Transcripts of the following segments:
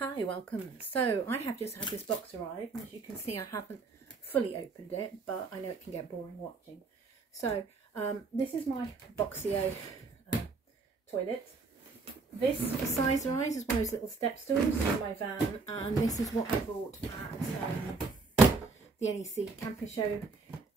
Hi, welcome. So I have just had this box arrive and as you can see I haven't fully opened it but I know it can get boring watching. So um, this is my Boxio uh, toilet. This Sizerise is one of those little step stools in my van and this is what I bought at um, the NEC camping show.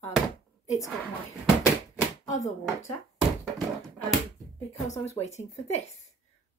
Um, it's got my other water um, because I was waiting for this.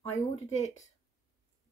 I ordered it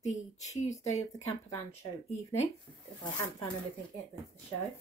the Tuesday of the camper van show evening, if I hadn't found anything at the show,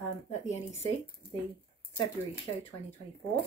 um, at the NEC, the February show 2024.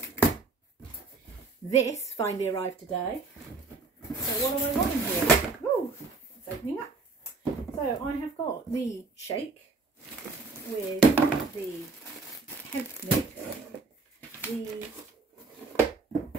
This finally arrived today. So what have I got in here? It's opening up. So I have got the shake with the hemp nick, the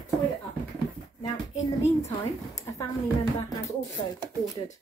toilet up now, in the meantime, a family member has also ordered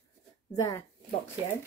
their Boxio.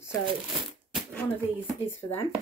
So, one of these is for them.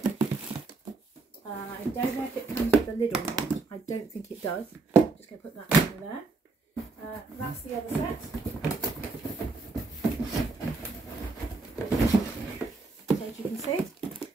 Uh, I don't know if it comes with a lid or not. I don't think it does. I'm just going to put that in there. Uh, that's the other set. So as you can see,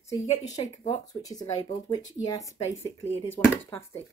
so you get your shaker box, which is a labelled, which yes, basically it is one of those plastic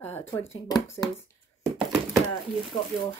uh, toileting boxes uh, you've got your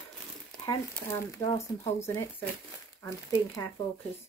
hemp. Um, there are some holes in it, so I'm being careful because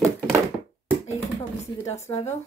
you can probably see the dust level.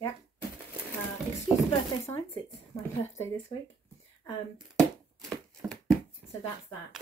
Yeah. Uh, excuse the birthday signs, it's my birthday this week. Um, so that's that.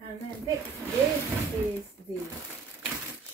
And then this, this is the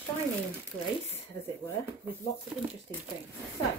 shining grace, as it were, with lots of interesting things. So,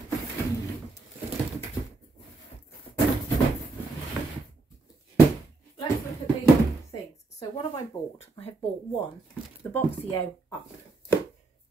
So what have I bought? I have bought one, the Boxio Up,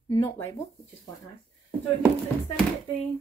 not labelled, which is quite nice. So it means that instead of it being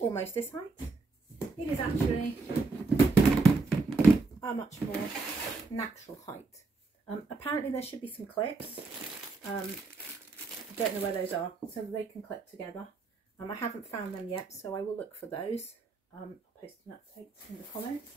almost this height, it is actually a much more natural height. Um, apparently there should be some clips. Um, I don't know where those are, so they can clip together. Um, I haven't found them yet, so I will look for those. Um, I'll post an update in the comments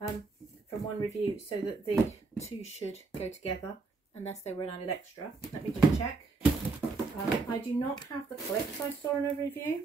um, from one review so that the two should go together unless they were an added extra. Let me just check. Um, I do not have the clips I saw in a review.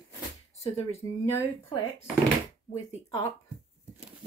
So there is no clips with the up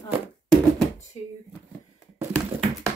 um, to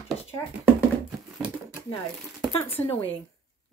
just check. No, that's annoying.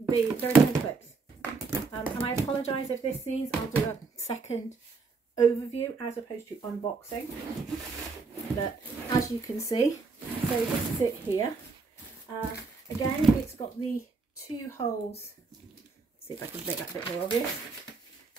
The, there are no clips. Um, and I apologise if this seems, I'll do a second overview as opposed to unboxing but as you can see so this is it here. Uh, again it's got the two holes. See if I can make that a bit more obvious.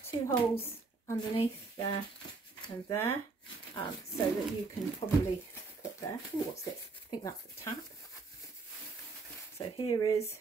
Two holes underneath there and there um, so that you can probably put there. Ooh, what's this? I think that's the tap. So here is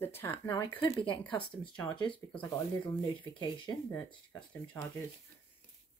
the tap. Now I could be getting customs charges because I got a little notification that custom charges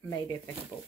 may be applicable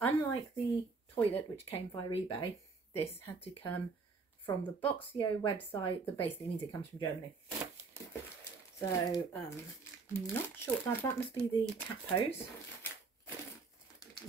Unlike the toilet, which came via eBay, this had to come from the Boxio website that basically means it comes from Germany. So, um, not sure. That, that must be the tap hose.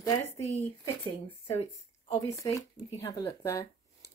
There's the fittings. So it's obviously, if you have a look there,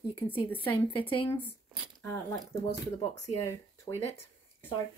you can see the same fittings uh, like there was for the Boxio toilet. Sorry.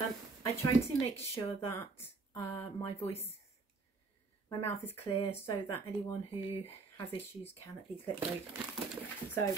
Um, I tried to make sure that uh, my voice my mouth is clear so that anyone who has issues can at least get through. So,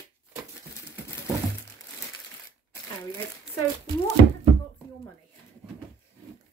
there we go. So, what have you got for your money?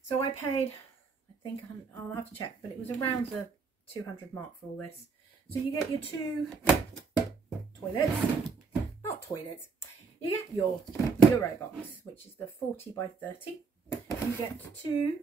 So, I paid, I think i will have to check, but it was around the 200 mark for all this. So, you get your two toilets, not toilets, you get your Euro box, which is the 40 by 30. You get two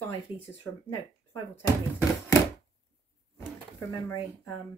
5 litres from, no, 5 or 10 litres from memory um,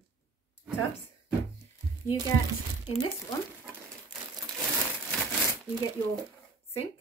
tubs. You get, in this one, you get your sink,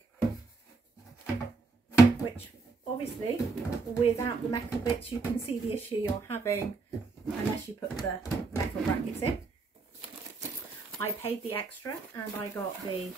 which obviously without the metal bits you can see the issue you're having unless you put the metal brackets in. I paid the extra and I got the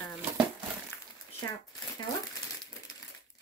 um, shower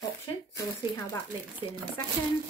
option. So we'll see how that links in in a second.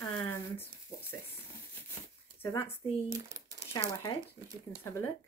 And what's this? So that's the shower head, if you can have a look.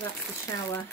That's the shower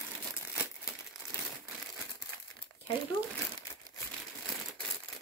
cable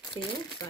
seal. So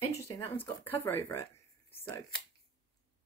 interesting. That one's got a cover over it. So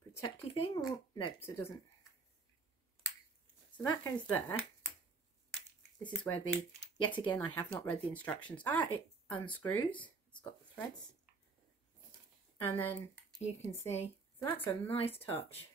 protecty thing or no, so it doesn't. So that goes there. This is where the, yet again, I have not read the instructions. Ah, it unscrews. It's got the threads. And then you can see, so that's a nice touch.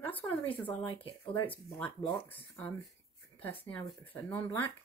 That's one of the reasons I like it. Although it's black blocks, um, personally I would prefer non-black.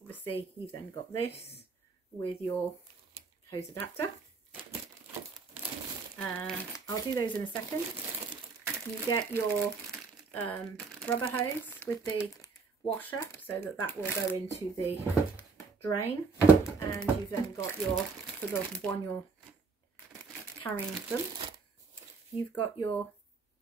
Obviously, you've then got this with your hose adapter. Uh, I'll do those in a second. You get your um, rubber hose with the washer so that that will go into the drain and you've then got your, for the one you're carrying them, you've got your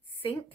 sink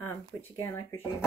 um, which again I presume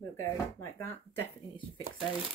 will go like that, definitely needs to fix those.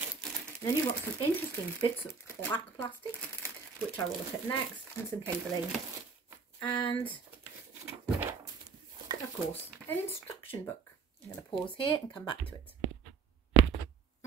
Then you've got some interesting bits of black plastic which I will look at next and some cabling and of course an instruction book. I'm going to pause here and come back to it.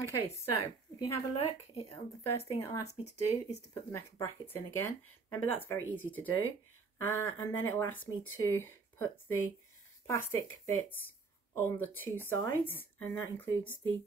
Okay, so if you have a look, it, uh, the first thing it'll ask me to do is to put the metal brackets in again. Remember, that's very easy to do. Uh, and then it'll ask me to put the plastic bits on the two sides, and that includes the,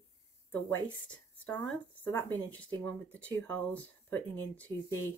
the waste style. So that'd be an interesting one with the two holes putting into the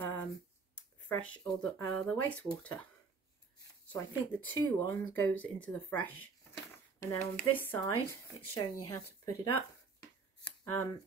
um, fresh or the, uh, the wastewater. So I think the two ones goes into the fresh and then on this side it's showing you how to put it up. Um,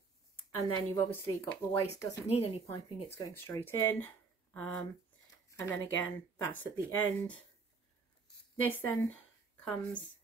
and then you've obviously got the waste doesn't need any piping it's going straight in. Um, and then again that's at the end. This then comes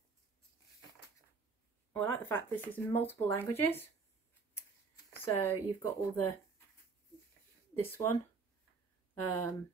well, I like the fact this is in multiple languages. So you've got all the this one um,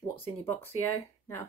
what's in your boxio. Now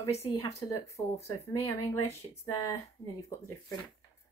obviously you have to look for, so for me I'm English, it's there, and then you've got the different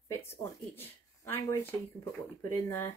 bits on each language, so you can put what you put in there.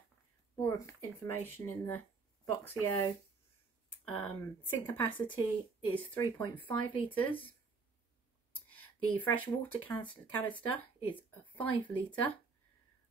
More information in the Boxio. Um, sink capacity is 3.5 litres. The fresh water canister is a 5 litre.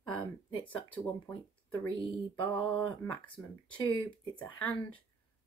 Um, it's up to 1.3 bar, maximum 2. It's a hand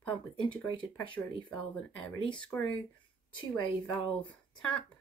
pump with integrated pressure relief valve and air release screw two-way valve tap.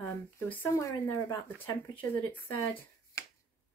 Um, there was somewhere in there about the temperature that it said.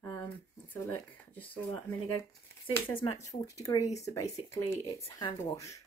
Um, let's have a look. I just saw that a minute ago. So it says max 40 degrees, so basically it's hand wash.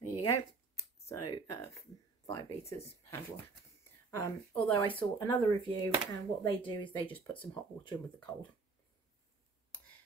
There you go. So uh, five litres hand wash. Um, although I saw another review and what they do is they just put some hot water in with the cold.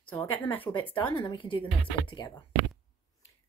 So I'll get the metal bits done and then we can do the next bit together.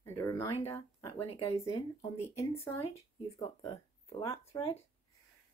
And a reminder that when it goes in, on the inside, you've got the flat thread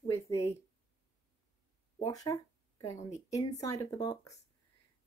with the washer going on the inside of the box.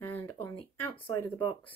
And on the outside of the box,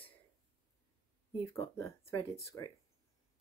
you've got the threaded screw.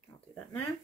I'll do that now.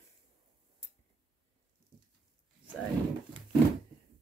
So,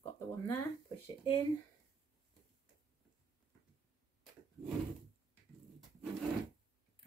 got the one there, push it in.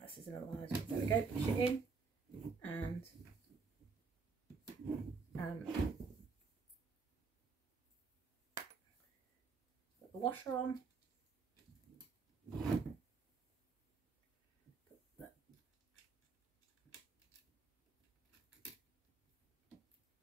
This is another one. There we go, push it in and um, put the washer on.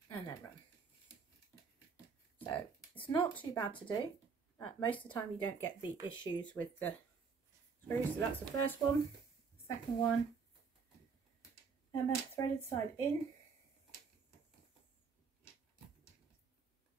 And then run. So it's not too bad to do. Uh, most of the time you don't get the issues with the screws. So that's the first one. Second one and a threaded side in.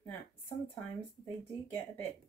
Now, sometimes they do get a bit,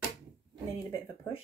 they need a bit of a push.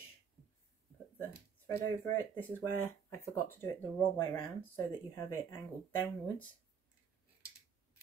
Put the thread over it. This is where I forgot to do it the wrong way around so that you have it angled downwards,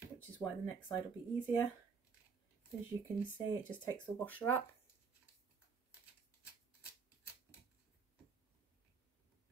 which is why the next side will be easier. As you can see, it just takes the washer up.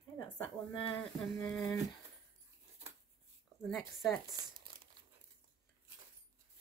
Okay, that's that one there. And then the next set.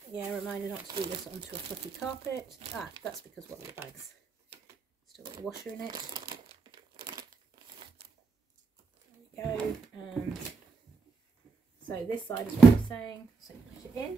yeah, reminder not to do this onto a fluffy carpet. Ah, that's because one of the bags still got the washer in it. There we go. And so this side is what I'm saying. So push it in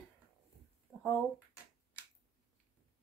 the hole.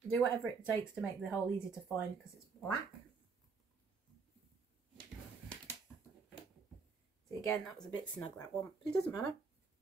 Do whatever it takes to make the hole easy to find because it's black. See, again, that was a bit snug, that one, but it doesn't matter.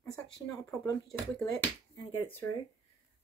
It's actually not a problem. You just wiggle it and get it through.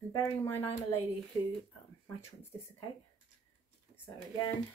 And bearing in mind I'm a lady who um, my joints dislocate. So again,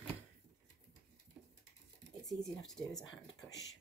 it's easy enough to do as a hand push.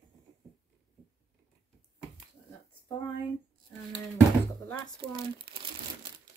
So that's fine. And then we've got the last one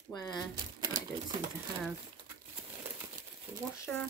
where I don't seem to have the washer.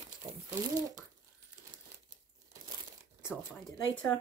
It's gone for a walk. So I'll find it later.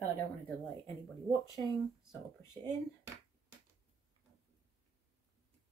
But I don't want to delay anybody watching, so I'll push it in.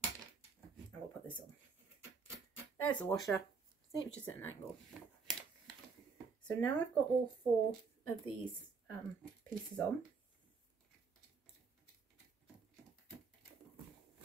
And we'll put this on. There's the washer. See, it's just at an angle. So now I've got all four of these um, pieces on.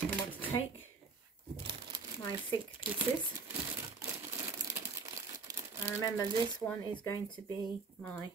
I want to take my sink pieces. And remember this one is going to be my,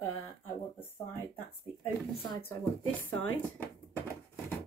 uh, I want the side, that's the open side, so I want this side,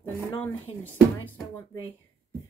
the non-hinge side, so I want the,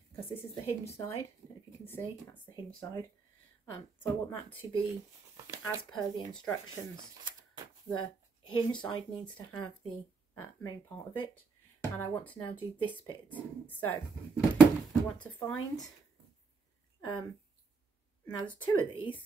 because this is the hinge side, if you can see, that's the hinge side. Um, so I want that to be as per the instructions. The hinge side needs to have the uh, main part of it and I want to now do this bit. So I want to find, um, now there's two of these.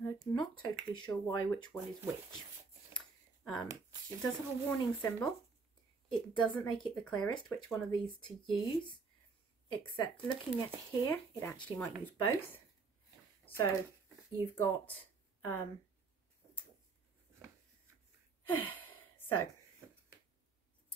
I'm not totally sure why which one is which. Um, it does have a warning symbol. It doesn't make it the clearest which one of these to use, except looking at here, it actually might use both. So you've got, um, so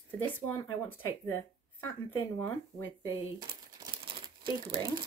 for this one, I want to take the fat and thin one with the big ring.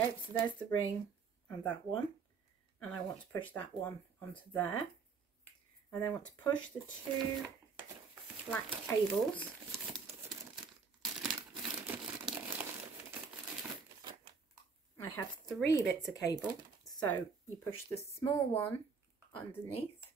So there's the ring and that one. And I want to push that one onto there. And then want to push the two black cables I have three bits of cable so you push the small one underneath.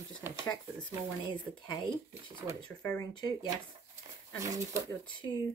I'm just going to check that the small one is the K, which is what it's referring to. Yes. And then you've got your two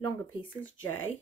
longer pieces, J,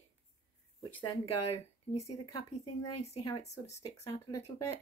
which then go, can you see the cuppy thing there? You see how it sort of sticks out a little bit?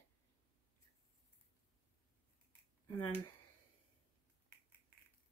And then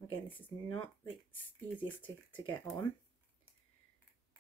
Again, this is not the easiest to, to get on.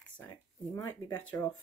So you might be better off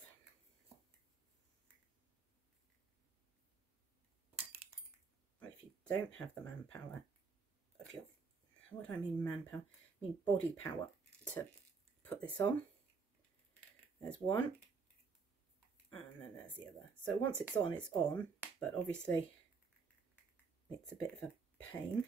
if you don't have the manpower of your, what do I mean manpower? I mean body power to put this on. There's one and then there's the other. So once it's on, it's on, but obviously it's a bit of a pain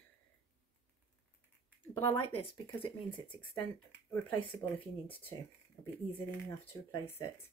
but I like this because it means it's extent replaceable if you need to. It'll be easily enough to replace it.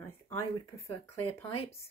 I, I would prefer clear pipes,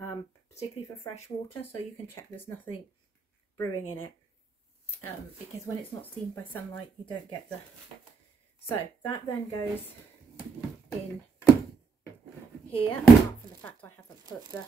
um, particularly for fresh water, so you can check there's nothing brewing in it. Um, because when it's not steamed by sunlight, you don't get the... So that then goes in here, apart from the fact I haven't put the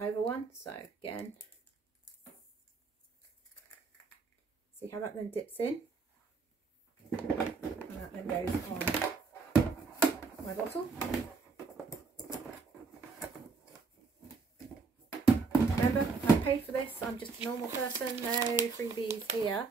over one. So again, See how that then dips in? And that then goes on my bottle. Remember, I paid for this. I'm just a normal person. No freebies here.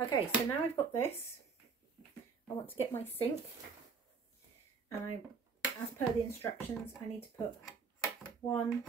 Okay, so now I've got this. I want to get my sink. And I, as per the instructions, I need to put one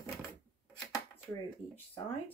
through each side.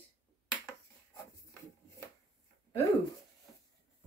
Oh,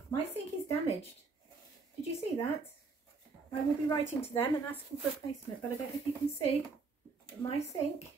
my sink is damaged. Did you see that? I will be writing to them and asking for a replacement, but I don't know if you can see my sink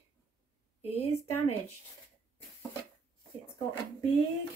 is damaged. It's got a big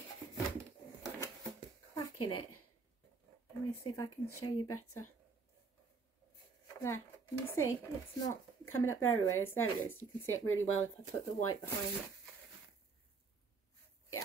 crack in it. Let me see if I can show you better. There, can you see? It's not coming up there everywhere. There it is. You can see it really well if I put the white behind it. Yeah.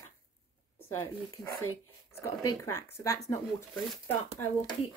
So you can see it's got a big crack. So that's not waterproof, but I will keep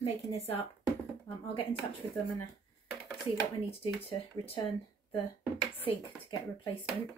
making this up. Um, I'll get in touch with them and uh, see what I need to do to return the sink to get replacement.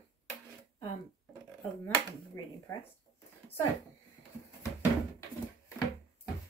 Um, other than that, I'm really impressed. So,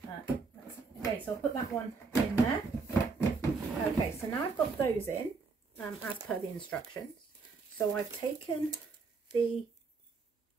uh, okay, so I'll put that one in there. Okay, so now I've got those in um, as per the instructions. So I've taken the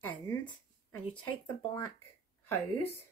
end and you take the black hose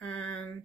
and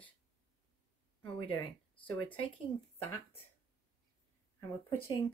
what are we doing? So we're taking that and we're putting,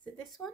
is it this one?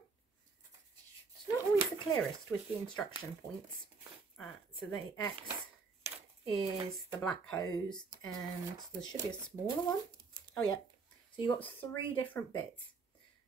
It's not always the clearest with the instruction points. Uh, so the X is the black hose and there should be a smaller one. Oh yeah. So you've got three different bits.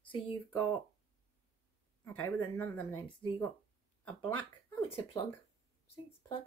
So you've got, okay, well then none of them names. So you've got a black, oh it's a plug. See, it's a plug.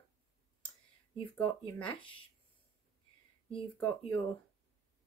You've got your mesh. You've got your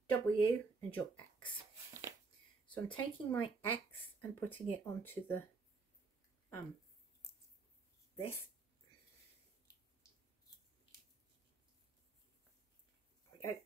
W and your X. So I'm taking my X and putting it onto the um this. There we go.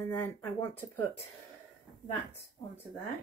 And then I want to put that onto there.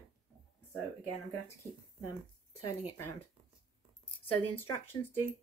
So again, I'm going to have to keep um, turning it round. So the instructions do.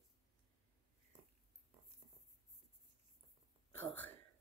Oh,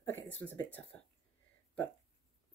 okay, this one's a bit tougher But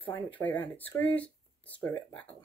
find which way around it screws, screw it back on.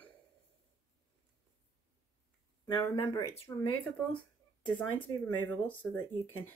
Now remember it's removable, designed to be removable so that you can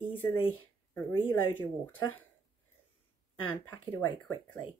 easily reload your water and pack it away quickly.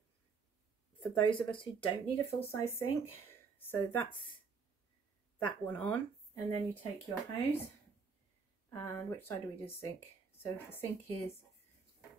For those of us who don't need a full-size sink, so that's that one on and then you take your hose and which side do we do sink? So if the sink is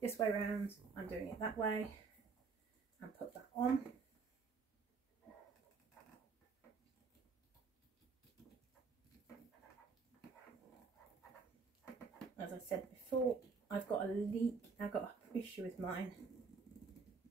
this way around, I'm doing it that way and put that on. As I said before, I've got a leak, I've got an issue with mine.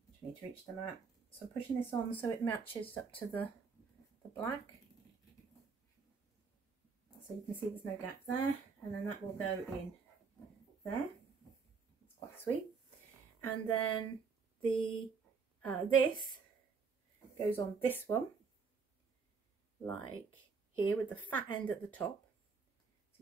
Just need to reach them out. So I'm pushing this on so it matches up to the, the black. So you can see there's no gap there and then that will go in there. It's quite sweet. And then the uh, this goes on this one, like here with the fat end at the top.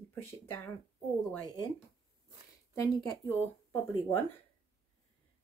You push it down all the way in. Then you get your bubbly one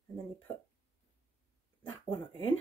and then you put that one in.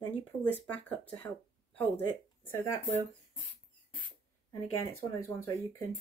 Then you pull this back up to help hold it. So that will, and again, it's one of those ones where you can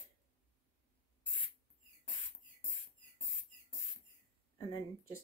and then just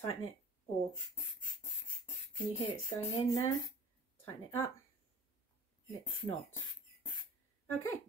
tighten it or can you hear it's going in there tighten it up it's not okay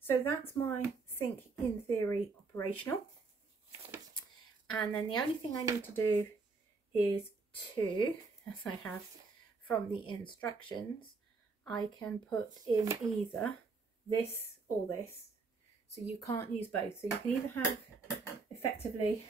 so that's my sink in theory operational and then the only thing I need to do is to as I have from the instructions I can put in either this or this so you can't use both so you can either have effectively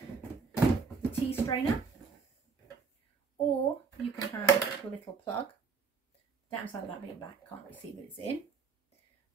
the tea strainer or you can have a little plug. Downside of that being black, can't really see that it's in.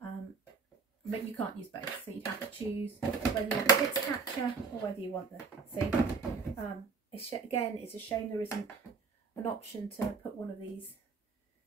Um, but you can't use both, so you'd have to choose whether you want the bits catcher or whether you want the see. Um, it's, again, it's a shame there isn't an option to put one of these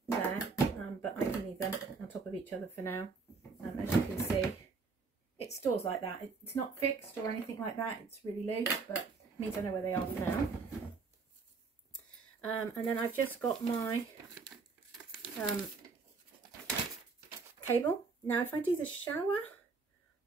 there, um, but I can leave them on top of each other for now. Um, as you can see, it stores like that. It's not fixed or anything like that. It's really loose, but it means I know where they are for now. Um, and then I've just got my um, cable. Now if I do the shower,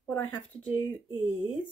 what I have to do is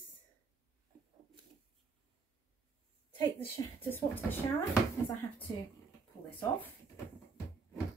take the to swap to the shower because I have to pull this off. And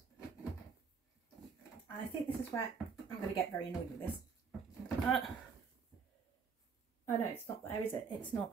I think this is where I'm going to get very annoyed with this. Uh, oh no, it's not there, is it? It's not.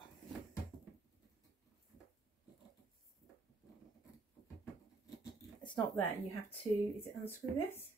it's not there. You have to, is it unscrew this?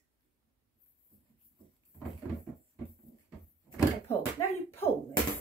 And pull. Now you pull this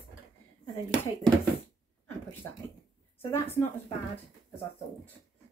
and then you take this and push that in. So that's not as bad as I thought.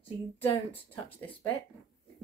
So you don't touch this bit.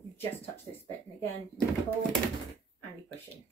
You just touch this bit. And again, you pull and you push in.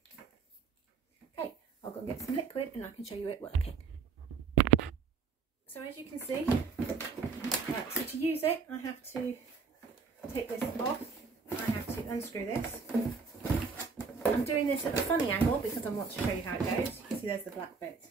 Okay, I'll go and get some liquid and I can show you it working. So as you can see, right, so to use it, I have to take this off. I have to unscrew this. I'm doing this at a funny angle because I want to show you how it goes. You can see there's the black bit.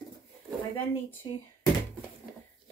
I then need to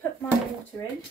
put my water in.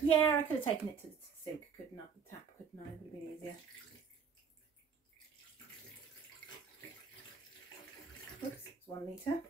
Yeah, I could have taken it to the sink, couldn't I? The tap, couldn't I? It would have been easier. Oops, one litre.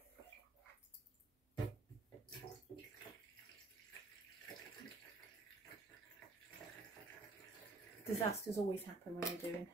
Disasters always happen when you're doing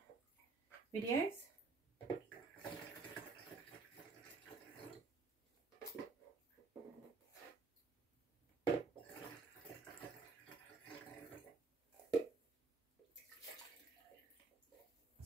videos.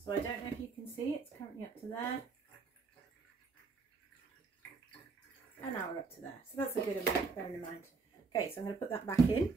So I don't know if you can see, it's currently up to there. And now we're up to there. So that's a good amount, bearing in mind. Okay, so I'm going to put that back in.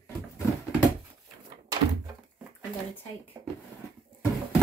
I'm going to take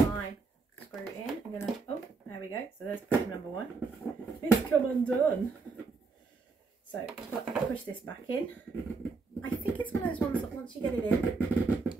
my screw in. I'm going to, oh, there we go. So there's push number one. It's come undone. So push this back in. I think it's one of those ones that once you get it in,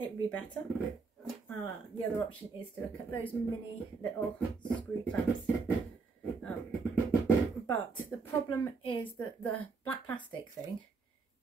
it would be better. Uh, the other option is to look at those mini little screw clamps. Um, but the problem is that the black plastic thing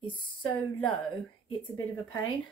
is so low, it's a bit of a pain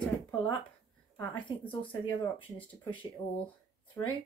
to pull up. Uh, I think there's also the other option is to push it all through.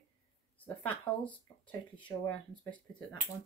So the fat holes, not totally sure where I'm supposed to put it, that one.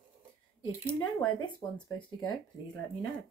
If you know where this one's supposed to go, please let me know.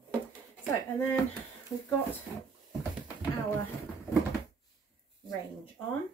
So, and then we've got our range on.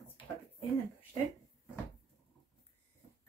Let's plug it in and push it in.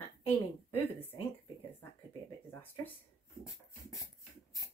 Uh, aiming over the sink because that could be a bit disastrous.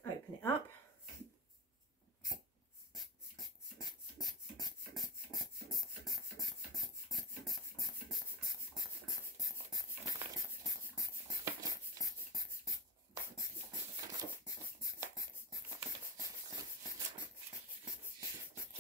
Open it up.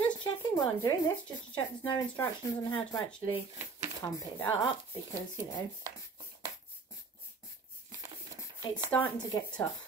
just checking while I'm doing this, just to check there's no instructions on how to actually pump it up because, you know, it's starting to get tough.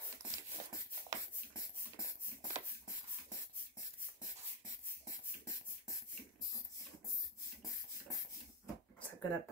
So I've got to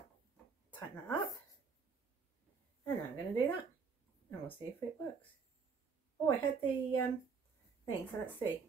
tighten that up. And now I'm going to do that. And we'll see if it works. Oh, I had the um, thing, so let's see.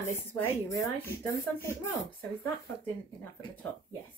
And this is where you realise you've done something wrong. So is that plugged in enough at the top? Yes.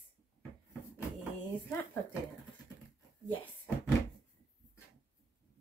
Is that plugged in enough? Yes.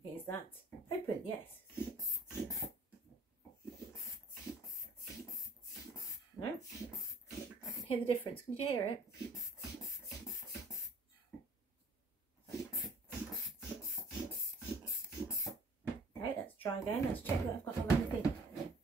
Is that open? Yes. No? I can hear the difference. Can you hear it? Okay, let's try again. Let's check that I've got everything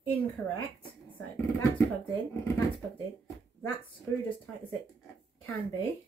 incorrect. That's plugged in, that's plugged in, that's screwed as tight as it can be.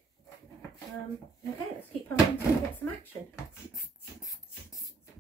Um, okay, let's keep pumping we get some action.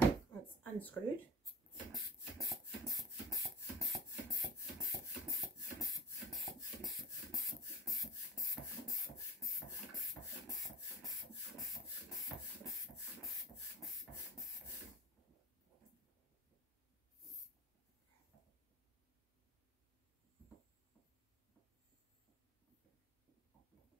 That's unscrewed.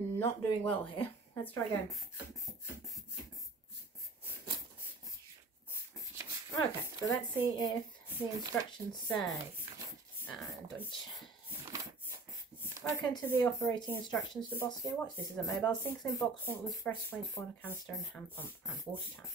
Not doing well here. Let's try again. Okay, so let's see if the instructions say, uh, Deutsch. Welcome to the operating instructions to Boxio Wash. This is a mobile sink in box with fresh range boiler canister and hand pump and water tap.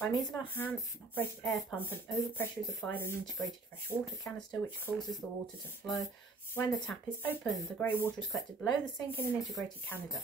By means of a hand operated air pump, an overpressure is applied an integrated fresh water canister which causes the water to flow when the tap is open. The grey water is collected below the sink in an integrated canister.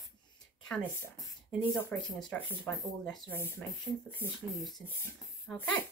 canister. In these operating instructions, you find all the necessary information for commissioning use. In okay.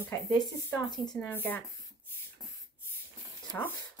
Okay, this is starting to now get tough.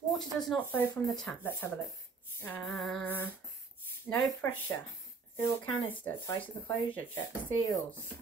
Water does not flow from the tap. Let's have a look. Uh, No pressure. Fill canister. Tighten the closure. Check the seals.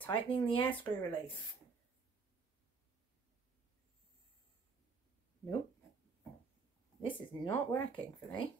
Tightening the air screw release. Nope. This is not working for me.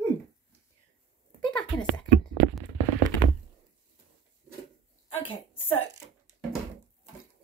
Hmm. Be back in a second. Okay, so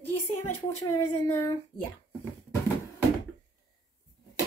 do you see how much water there is in there? Yeah.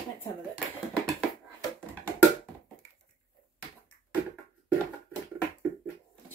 Let's have a look.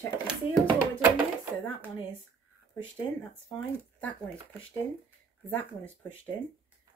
Check the seals while we're doing this. So that one is pushed in, that's fine. That one is pushed in. That one is pushed in.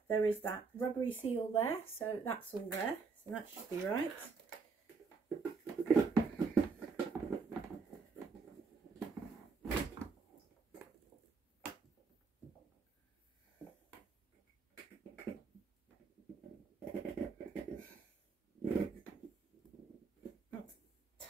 There is that rubbery seal there, so that's all there. So that should be right.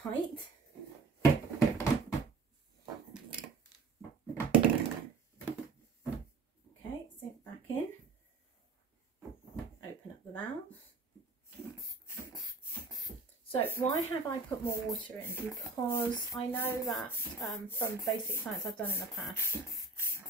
tight. Okay, sink back in. Open up the valve. So why have I put more water in? Because I know that um, from basic science I've done in the past,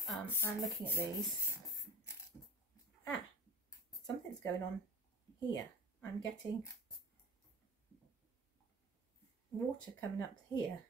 um, and looking at these, ah, something's going on here. I'm getting water coming up here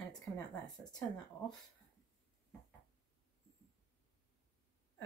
and it's coming out there so let's turn that off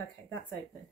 okay that's open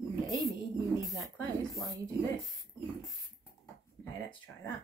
maybe you leave that closed while you do this okay let's try that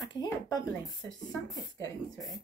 I can hear it bubbling, so something's going through.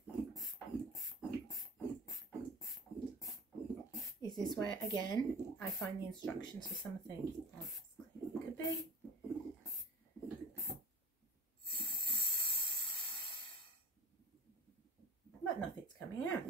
Is this where, again, I find the instructions for something? Could be. But nothing's coming out.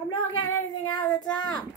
I'm not getting anything out of the tap.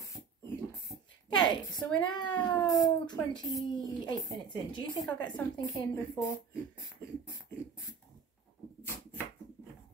Okay, so we're now 28 minutes in. Do you think I'll get something in before?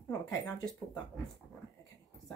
Oh, okay, I've just pulled that off. Right, okay, so.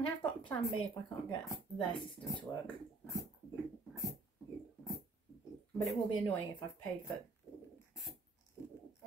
I have got plan B if I can't get their system to work. But it will be annoying if I've paid for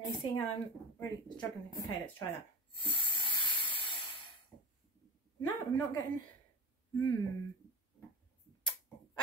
Are you seeing I'm really struggling? Okay, let's try that. No, I'm not getting... Hmm.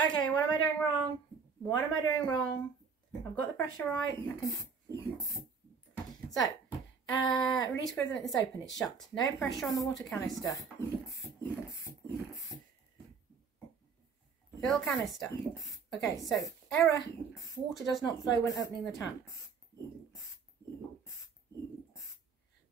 Okay, what am I doing wrong? What am I doing wrong? I've got the pressure right. I can... So, uh, release screw it's open, it's shut. No pressure on the water canister. Fill canister. Okay, so error. Water does not flow when opening the tap.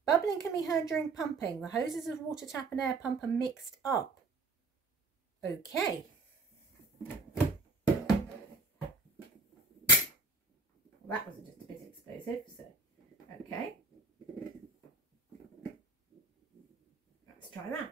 Bubbling can be heard during pumping. The hoses of water tap and air pump are mixed up. Okay. Well, that was just a bit explosive, so okay. Let's try that.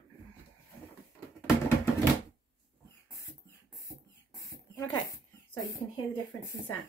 Okay, so you can hear the difference in sound.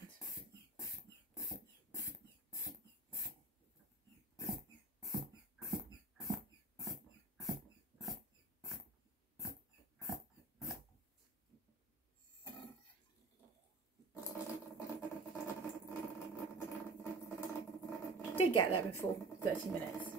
Did get there before 30 minutes.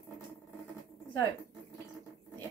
So, yeah.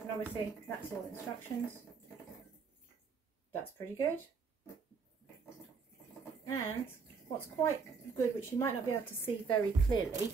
And obviously that's all instructions that's pretty good. And what's quite good, which you might not be able to see very clearly,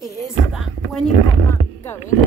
is that when you've got that going,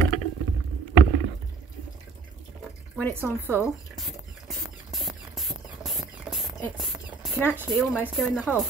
when it's on full, it can actually almost go in the hole.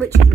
Which is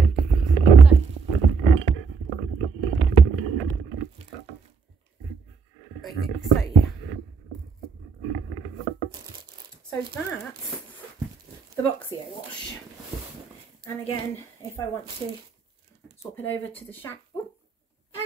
really good. So, yeah. So that's the Boxio wash. And again, if I want to swap it over to the shower.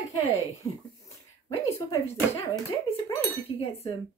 Okay. when you swap over to the shower, don't be surprised if you get some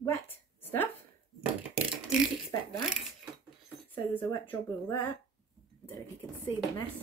wet stuff. Didn't expect that. So there's a wet dribble there. I don't know if you can see the mess.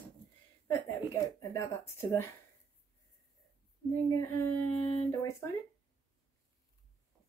But there we go. And now that's to the and do I slide it?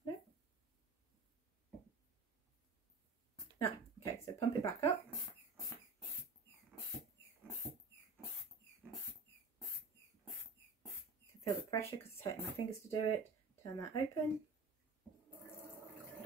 No? No. Okay, so pump it back up. Feel the pressure because it's hurting my fingers to do it. Turn that open.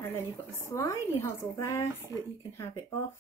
And then you've got the slimy hosel there so that you can have it off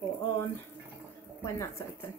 or on when that's open.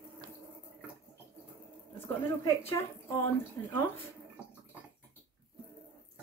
It's got a little picture on and off.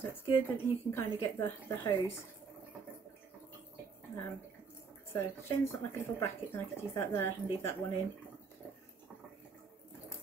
So it's good that you can kind of get the, the hose. Um, so Shen's got like a little bracket and I could use that there and leave that one in.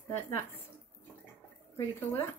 That, that's really cool with that.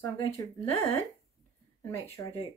So I'm going to learn and make sure I do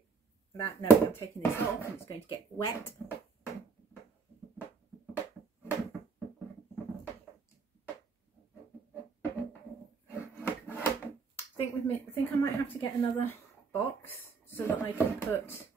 that knowing I'm taking this off and it's going to get wet. think with me, I think I might have to get another box so that I can put,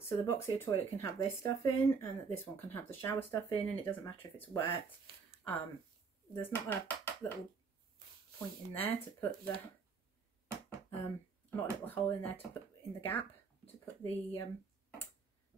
so the Boxio toilet can have this stuff in and that this one can have the shower stuff in and it doesn't matter if it's wet. Um, there's not a little point in there to put the, um, not a little hole in there to put in the gap to put the um,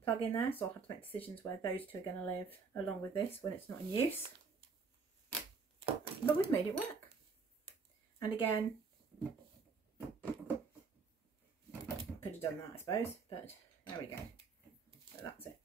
plug in there. So I'll have to make decisions where those two are going to live along with this when it's not in use. But we've made it work. And again, could have done that, I suppose, but there we go. So that's it.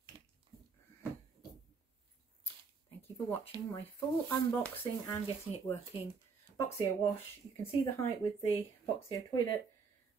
Thank you for watching my full unboxing and getting it working. Boxio wash. You can see the height with the Boxio toilet,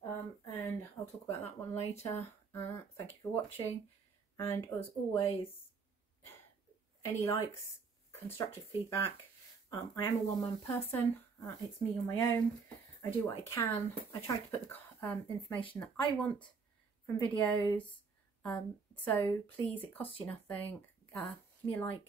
um, and I'll talk about that one later. Uh, thank you for watching, and as always, any likes, constructive feedback. Um, I am a one-man person. Uh, it's me on my own. I do what I can. I try to put the um, information that I want from videos. Um, so please, it costs you nothing. Uh, give me a like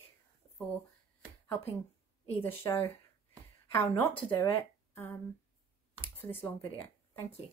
for helping either show how not to do it um, for this long video. Thank you.